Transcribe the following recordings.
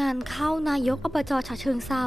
งานเข้านายกอบจฉะเชิงเซา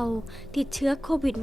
ติดเชื้อโควิด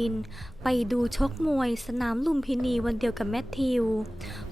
-19 ไปดูชกมวยสนามลุมพินีวันเดียวกับแมทธิว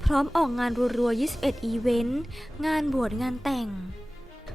พร้อมออกงานรัวๆ 21 อีเวนต์ งานบวชงานแต่ง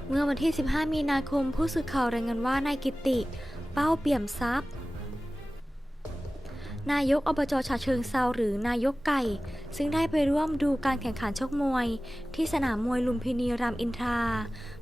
เมื่อวันที่ 15 มีนาคมผู้สื่อข่าวรายงานว่านายกิติ เป้าเปี่ยมทรัพย์ นายกอบจฉะเชิงเซาหรือนายกไก่ ซึ่งได้ไปร่วมดูการแข่งขันชกมวย ที่สนามมวยลุมพินีรามอินทรา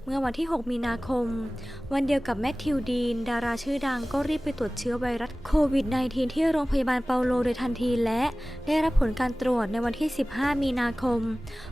เมื่อวันที่ 6 มีนาคม วันเดียวกับแมทธิวดีน ดาราชื่อดังก็รีบไปตรวจเชื้อไวรัสโควิด -19 ที่โรงพยาบาลเปาโลโดยทันทีและ ได้รับผลการตรวจในวันที่ 15 มีนาคม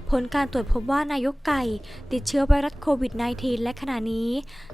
ผลการตรวจพบว่านายกไก่ ติดเชื้อไวรัสโควิด -19 และขณะนี้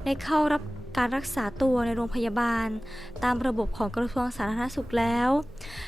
ได้เข้ารับ การรักษาตัวในโรงพยาบาล ตามระบบของกระทรวงสาธารณสุขแล้ว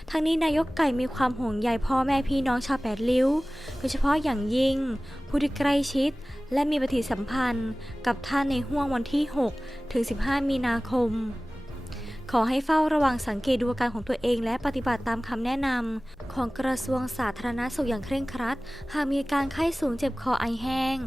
ทั้งนี้นายกไก่มีความห่วงใยพ่อแม่พี่น้องชาวแปดริ้ว โดยเฉพาะอย่างยิ่ง ผู้ที่ใกล้ชิด และมีปฏิสัมพันธ์กับท่านในห่วงวันที่ 6 ถึง 15 มีนาคม ขอให้เฝ้าระวังสังเกตดูอาการของตัวเอง และปฏิบัติตามคำแนะนำของกระทรวงสาธารณสุขอย่างเคร่งครัด หากมีการไข้สูงเจ็บคอไอแห้ง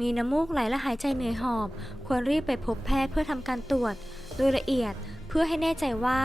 มีน้ำมูกไหลและหายใจเหนื่อยหอบ ควรรีบไปพบแพทย์เพื่อทำการตรวจ โดยละเอียดเพื่อให้แน่ใจว่า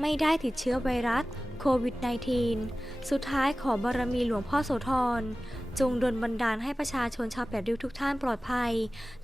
ไม่ได้ติดเชื้อไวรัสโควิด -19 สุดท้ายขอบารมีหลวงพ่อโสธรจงดลบันดาลให้ประชาชนชาวแปดริ้วทุกท่านปลอดภัย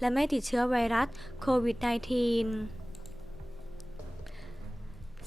และไม่ติดเชื้อไวรัสโควิด -19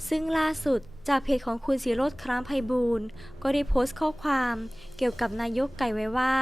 ซึ่งล่าสุดจากเพจของคุณศิโรธครามไพบูลก็ได้โพสต์ข้อความเกี่ยวกับนายกไก่ไว้ว่า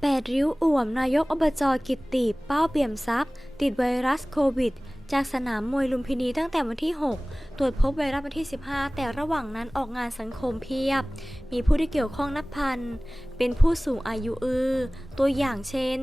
แปดริ้วอ่วมนายกอบจกิตติเป้าเปี่ยมทรัพย์ ติดไวรัสโควิด จากสนามมวยลุมพินีตั้งแต่วันที่ 6 ตรวจพบไวรัสวันที่ 15 แต่ระหว่างนั้นออกงานสังคมเพียบ มีผู้ที่เกี่ยวข้องนับพัน เป็นผู้สูงอายุอือ ตัวอย่างเช่น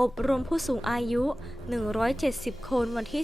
อบรมผู้สูงอายุ 170 คนวันที่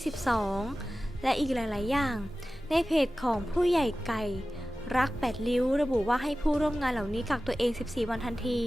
12 และอีกหลาย ๆ อย่าง ในเพจของผู้ใหญ่ไก่ รักแปดริ้ว ระบุว่าให้ผู้ร่วมงานเหล่านี้กักตัวเอง 14 วันทันที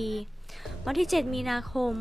วันที่ 7 มีนาคม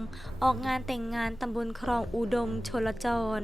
ออกงานแต่งงานตำบลครองอุดมชลจร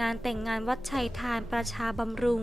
งานแต่งงานวัดชัยทานประชาบำรุง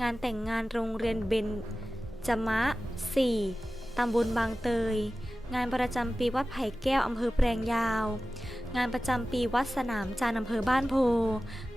งานแต่งงานโรงเรียนเบนจมะ 4ตำบลบางเตย งานประจำปีวัดไผ่แก้วอำเภอแปลงยาว งานประจำปีวัดสนามจานอำเภอบ้านโพ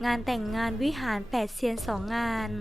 งานแต่งงานวิหารแปดเซียนสองงาน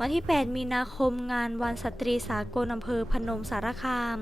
วันที่ 8 มีนาคมงานวันสตรีสากลอำเภอพนมสารคาม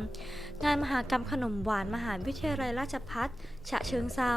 งานมหากรรมขนมหวานมหาวิทยาลัยราชพัฒฉะเชิงเซา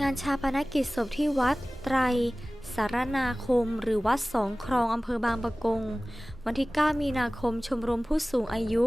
งานชาปนกิจศพที่วัดไตรสารนาคม หรือวัดสองครองอำเภอบางปะกง วันที่ 9 มีนาคมชมรมผู้สูงอายุ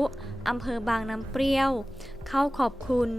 อำเภอบางน้ำเปรี้ยว เข้าขอบคุณ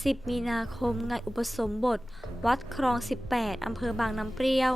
10 มีนาคม งานอุปสมบท วัดคลอง 18 อำเภอบางน้ำเปรี้ยว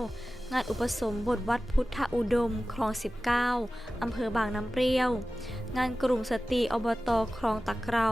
งานอุปสมบทวัดพุทธอุดม คลอง 19 อำเภอบางน้ำเปรี้ยว งานกลุ่มสตรีอบตคลองตะเกรา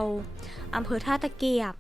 อำเภอท่าตะเกียบ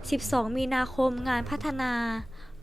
12 มีนาคม งานพัฒนา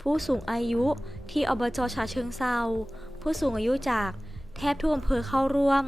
ผู้สูงอายุที่อบจฉะเชิงเซาผู้สูงอายุจากแทบทั่วอำเภอเข้าร่วม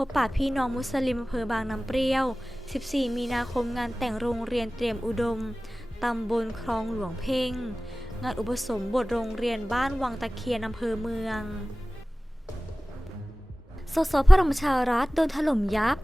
พบปะพี่น้องมุสลิมอำเภอบางน้ำเปรี้ยว 14 มีนาคมงานแต่งโรงเรียนเตรียมอุดม ตำบลคลองหลวงเพ่ง งานอุปสมบทโรงเรียนบ้านวังตะเคียนอำเภอเมือง สสพลังประชารัฐโดนถล่มยับ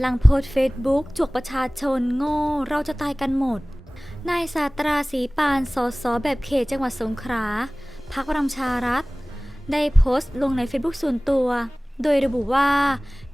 หลังโพสเฟซบุ๊กจวกประชาชนโง่ เราจะตายกันหมด นายสาตราสีปาน สสแบบเขตจังหวัดสงขลาพักพลังประชารัฐ ได้โพสต์ลงในเฟซบุ๊กส่วนตัว โดยระบุว่า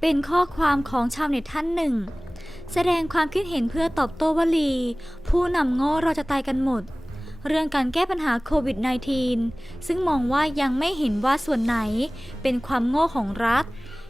เป็นข้อความของชาวเน็ตท่านหนึ่ง แสดงความคิดเห็นเพื่อตอบโต้วลี ผู้นำโง่เราจะตายกันหมด เรื่องการแก้ปัญหาโควิด -19 ซึ่งมองว่ายังไม่เห็นว่าส่วนไหนเป็นความโง่ของรัฐ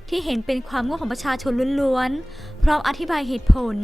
ที่เห็นเป็นความโง่ของประชาชนล้วนๆ พร้อมอธิบายเหตุผล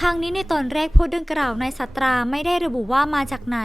ทางนี้ในตอนแรกพูดเรื่องกล่าวนายสัตราไม่ได้ระบุว่ามาจากไหน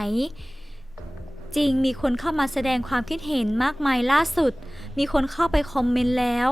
จริงมีคนเข้ามาแสดงความคิดเห็นมากมายล่าสุด มีคนเข้าไปคอมเมนต์แล้ว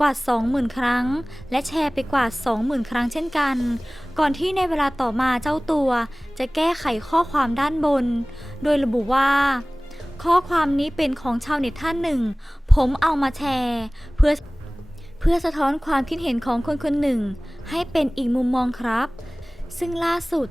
กว่า 20,000 ครั้ง และแชร์ไปกว่า 20,000 ครั้งเช่นกัน ก่อนที่ในเวลาต่อมาเจ้าตัวจะแก้ไขข้อความด้านบน โดยระบุว่า ข้อความนี้เป็นของชาวเน็ตท่านหนึ่ง ผมเอามาแชร์เพื่อเพื่อสะท้อนความคิดเห็นของคนคนหนึ่ง ให้เป็นอีกมุมมองครับ ซึ่งล่าสุด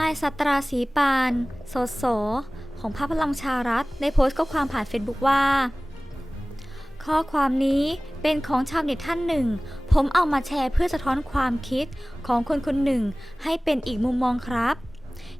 นายสัตราศรีปาน สส ของพรรคพลังชารัฐ ได้โพสต์ข้อความผ่านเฟซบุ๊กว่า ข้อความนี้เป็นของชาวเน็ตท่านหนึ่ง ผมเอามาแชร์เพื่อสะท้อนความคิดของคนคนหนึ่ง ให้เป็นอีกมุมมองครับ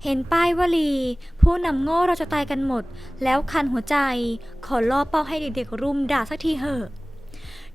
เห็นป้ายวลี ผู้นำโง่เราจะตายกันหมด แล้วคันหัวใจ ขอล่อเป้าให้เด็กๆรุมด่าสักทีเหอะ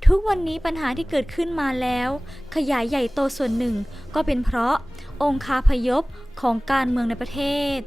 ทุกวันนี้ปัญหาที่เกิดขึ้นมาแล้ว ขยายใหญ่โตส่วนหนึ่ง ก็เป็นเพราะองคาพยพของการเมืองในประเทศ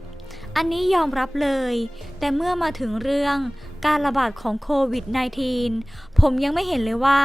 อันนี้ยอมรับเลย แต่เมื่อมาถึงเรื่องการระบาดของโควิด -19 ผมยังไม่เห็นเลยว่า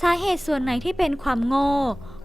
สาเหตุส่วนไหนที่เป็นความโง่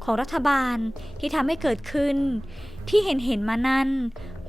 ของรัฐบาลที่ทำให้เกิดขึ้น ที่เห็นเห็นมานั่น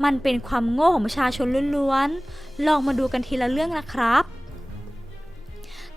มันเป็นความโง่ของประชาชนล้วนๆ ลองมาดูกันทีละเรื่องนะครับ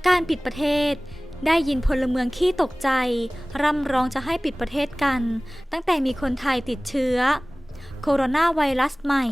การปิดประเทศได้ยินพลเมืองขี้ตกใจ ร่ำร้องจะให้ปิดประเทศกัน ตั้งแต่มีคนไทยติดเชื้อ โคโรนาไวรัสใหม่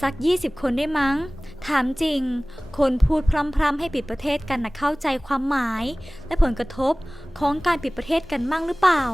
สัก 20 คนได้มั้ง ถามจริง คนพูดพร่ำๆให้ปิดประเทศกันนะเข้าใจความหมาย และผลกระทบของการปิดประเทศกันมั่งหรือเปล่า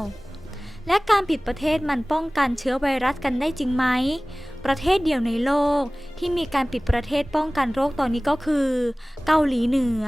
และการปิดประเทศมันป้องกันเชื้อไวรัสกันได้จริงไหม ประเทศเดียวในโลกที่มีการปิดประเทศป้องกันโรคตอนนี้ก็คือ เกาหลีเหนือ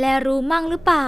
และรู้มั่งหรือเปล่า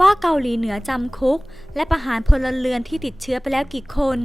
ว่าเกาหลีเหนือจำคุก และประหารพลเรือนที่ติดเชื้อไปแล้วกี่คน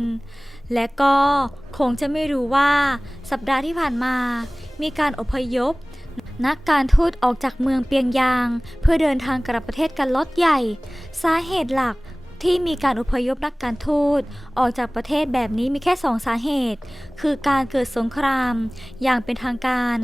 และก็คงจะไม่รู้ว่าสัปดาห์ที่ผ่านมา มีการอพยพ นักการทูตออกจากเมืองเปียงยาง เพื่อเดินทางกลับประเทศกันล็อตใหญ่ สาเหตุหลักที่มีการอพยพนักการทูตออกจากประเทศแบบนี้มีแค่สองสาเหตุ คือการเกิดสงครามอย่างเป็นทางการ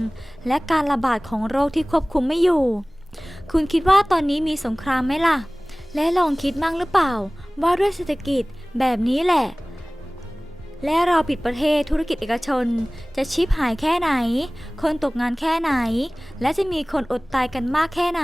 และการระบาดของโรคที่ควบคุมไม่อยู่ คุณคิดว่าตอนนี้มีสงครามไหมล่ะ และลองคิดมั่งหรือเปล่า ว่าด้วยเศรษฐกิจแบบนี้แหละ และเราปิดประเทศธุรกิจเอกชน จะชิปหายแค่ไหน คนตกงานแค่ไหน และจะมีคนอดตายกันมากแค่ไหน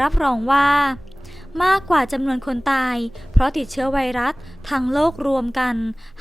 รับรองว่า มากกว่าจำนวนคนตาย เพราะติดเชื้อไวรัสทั้งโลกรวมกัน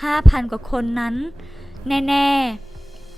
5,000 กว่าคนนั้น แน่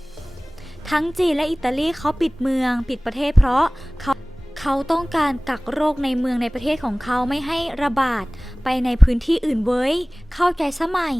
ๆ ทั้งจีนและอิตาลีเขาปิดเมือง ปิดประเทศเพราะเขาเขาต้องการกักโรคในเมืองในประเทศของเขาไม่ให้ระบาดไปในพื้นที่อื่นเว้ย เข้าใจสมัย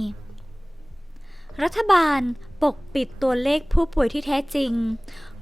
รัฐบาลปกปิดตัวเลขผู้ป่วยที่แท้จริง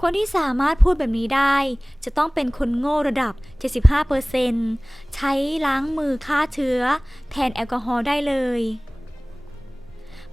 คนที่สามารถพูดแบบนี้ได้ จะต้องเป็นคนโง่ระดับ 75%ใช้ล้างมือฆ่าเชื้อ แทนแอลกอฮอล์ได้เลย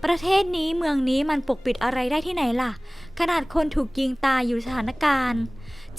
ประเทศนี้เมืองนี้มันปกปิดอะไรได้ที่ไหนล่ะ ขนาดคนถูกยิงตายอยู่สถานการณ์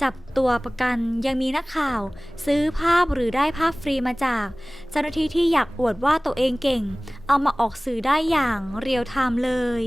จับตัวประกันยังมีนักข่าว ซื้อภาพหรือได้ภาพฟรีมาจาก เจ้าหน้าที่ที่อยากอวดว่าตัวเองเก่ง เอามาออกสื่อได้อย่างเรียลไทม์เลย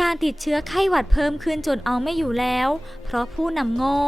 การติดเชื้อไข้หวัดเพิ่มขึ้นจนเอาไม่อยู่แล้ว เพราะผู้นำโง่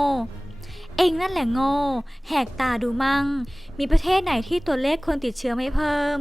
เองนั่นแหละโง่ แหกตาดูมั่ง มีประเทศไหนที่ตัวเลขคนติดเชื้อไม่เพิ่ม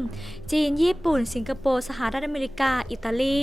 จีน ญี่ปุ่น สิงคโปร์ สหรัฐอเมริกา อิตาลี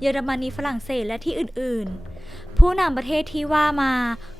เยอรมนี ฝรั่งเศส และที่อื่นๆ ผู้นำประเทศที่ว่ามา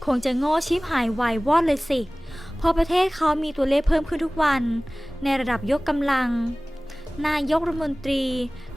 คงจะโง่ชิบหายวายวอดเลยสิ เพราะประเทศเขามีตัวเลขเพิ่มขึ้นทุกวัน ในระดับยกกำลัง นายกรัฐมนตรี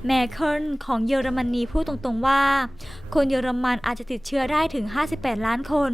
แมเคิลของเยอรมนีพูดตรงๆว่า คนเยอรมันอาจจะติดเชื้อได้ถึง 58 ล้านคน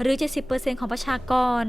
หรือ 70%ของประชากร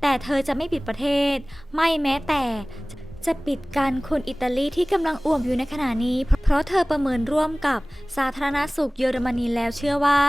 แต่เธอจะไม่ปิดประเทศ ไม่แม้แต่จะปิดการคนอิตาลีที่กำลังอ่วมอยู่ในขณะนี้ เพราะเธอประเมินร่วมกับสาธารณสุขเยอรมนีแล้วเชื่อว่า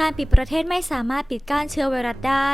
การปิดประเทศไม่สามารถปิดกั้นเชื้อไวรัสได้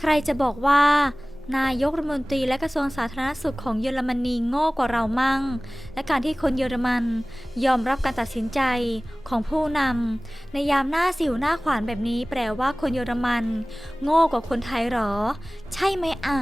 ใครจะบอกว่า นายกรัฐมนตรีและกระทรวงสาธารณสุขของเยอรมนีโง่กว่าเรามั่ง และการที่คนเยอรมันยอมรับการตัดสินใจของผู้นำในยามหน้าสิวหน้าขวานแบบนี้แปลว่าคนเยอรมันโง่กว่าคนไทยหรอ ใช่ไหมอะ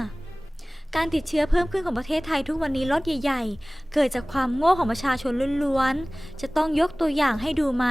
การติดเชื้อเพิ่มขึ้นของประเทศไทยทุกวันนี้ลดใหญ่ๆ เกิดจากความโง่ของประชาชนล้วนๆ จะต้องยกตัวอย่างให้ดูไหม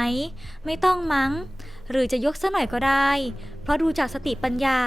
ไม่ต้องมั้ง หรือจะยกสักหน่อยก็ได้ เพราะดูจากสติปัญญา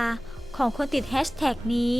ของคนติดแฮชแท็กนี้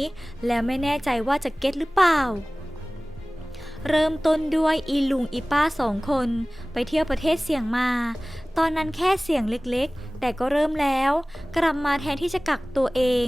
แล้วไม่แน่ใจว่าจะเก็ตหรือเปล่า เริ่มต้นด้วยอีลุงอีป้าสองคน ไปเที่ยวประเทศเสี่ยงมา ตอนนั้นแค่เสี่ยงเล็กๆ แต่ก็เริ่มแล้ว กลับมาแทนที่จะกักตัวเอง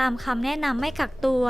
ตามคำแนะนำไม่กักตัว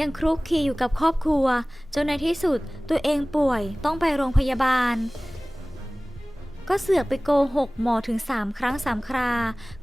ยังคลุกคลีอยู่กับครอบครัว จนในที่สุดตัวเองป่วยต้องไปโรงพยาบาล ก็เสือกไปโกหกหมอถึง 3 ครั้ง 3 ครา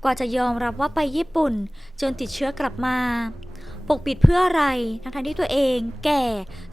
กว่าจะยอมรับว่าไปญี่ปุ่น จนติดเชื้อกลับมา ปกปิดเพื่ออะไร ทั้งที่ตัวเองแก่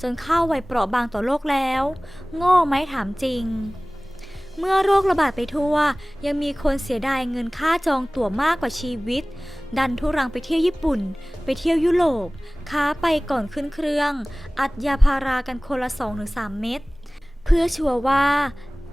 จนเข้าวัยเปราะบางต่อโลกแล้ว โง่ไหมถามจริง เมื่อโรคระบาดไปทั่ว ยังมีคนเสียดายเงินค่าจองตั๋วมากกว่าชีวิต ดันทุรังไปเที่ยวญี่ปุ่น ไปเที่ยวยุโรปค้าไปก่อนขึ้นเครื่อง อัดยาพารากันคนละ 2-3 เม็ดเพื่อชัวร์ว่า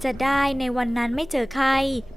จะได้ในวันนั้นไม่เจอใคร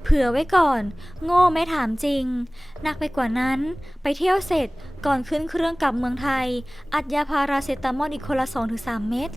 เผื่อไว้ก่อน โง่ไม่ถามจริง หนักไปกว่านั้น ไปเที่ยวเสร็จก่อนขึ้นเครื่องกลับเมืองไทย อัดยาพาราเซตามอลอีกคนละ 2-3 เม็ด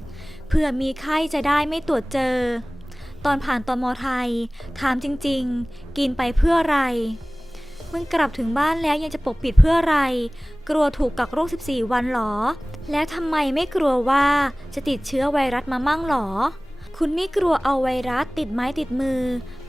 เผื่อมีไข้จะได้ไม่ตรวจเจอ ตอนผ่านตอมอไทย ถามจริง ๆ กินไปเพื่ออะไร มึงกลับถึงบ้านแล้วยังจะปกปิดเพื่ออะไร กลัวถูกกักโรค 14 วันหรอ แล้วทำไมไม่กลัวว่าจะติดเชื้อไวรัสมามั่งหรอ คุณไม่กลัวเอาไวรัสติดไม้ติดมือ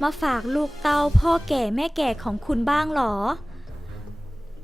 มาฝากลูกเต้าพ่อแก่แม่แก่ของคุณบ้างหรอ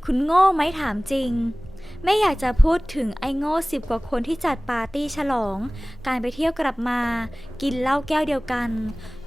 คุณโง่ไหมถามจริง ไม่อยากจะพูดถึงไอ้โง่สิบกว่าคนที่จัดปาร์ตี้ฉลอง การไปเที่ยวกลับมา กินเหล้าแก้วเดียวกัน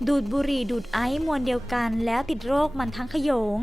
ดูดบุหรี่ดูดไอซ์มวลเดียวกัน แล้วติดโรคมันทั้งขยง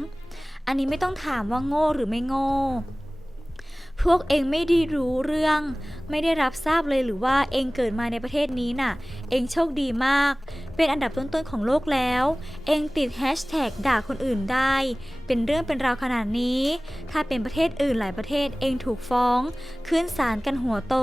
อันนี้ไม่ต้องถามว่าโง่หรือไม่โง่ พวกเองไม่ได้รู้เรื่อง ไม่ได้รับทราบเลยหรือว่าเองเกิดมาในประเทศนี้น่ะ เองโชคดีมาก เป็นอันดับต้นๆของโลกแล้ว เองติดแฮชแท็กด่าคนอื่นได้ เป็นเรื่องเป็นราวขนาดนี้ ถ้าเป็นประเทศอื่นหลายประเทศเองถูกฟ้องขึ้นศาลกันหัวโต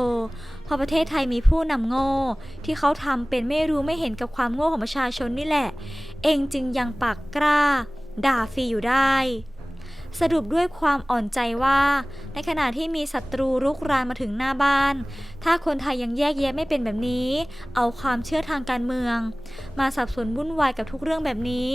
พราะประเทศไทยมีผู้นำโง่ ที่เขาทำเป็นไม่รู้ไม่เห็นกับความโง่ของประชาชนนี่แหละ เองจึงยังปากกล้า ด่าฟรีอยู่ได้ สรุปด้วยความอ่อนใจว่า ในขณะที่มีศัตรูรุกรานมาถึงหน้าบ้าน ถ้าคนไทยยังแยกแยะไม่เป็นแบบนี้ เอาความเชื่อทางการเมือง มาสับสนวุ่นวายกับทุกเรื่องแบบนี้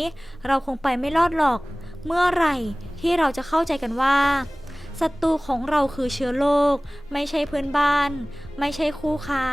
เราคงไปไม่รอดหรอก เมื่อไหร่ที่เราจะเข้าใจกันว่า ศัตรูของเราคือเชื้อโรคไม่ใช่เพื่อนบ้าน ไม่ใช่คู่ค้า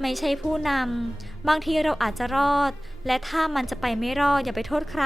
ไม่ใช่ผู้นำบางทีเราอาจจะรอด และถ้ามันจะไปไม่รอดอย่าไปโทษใคร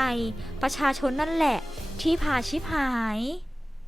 ประชาชนนั่นแหละ ที่พาชิบหาย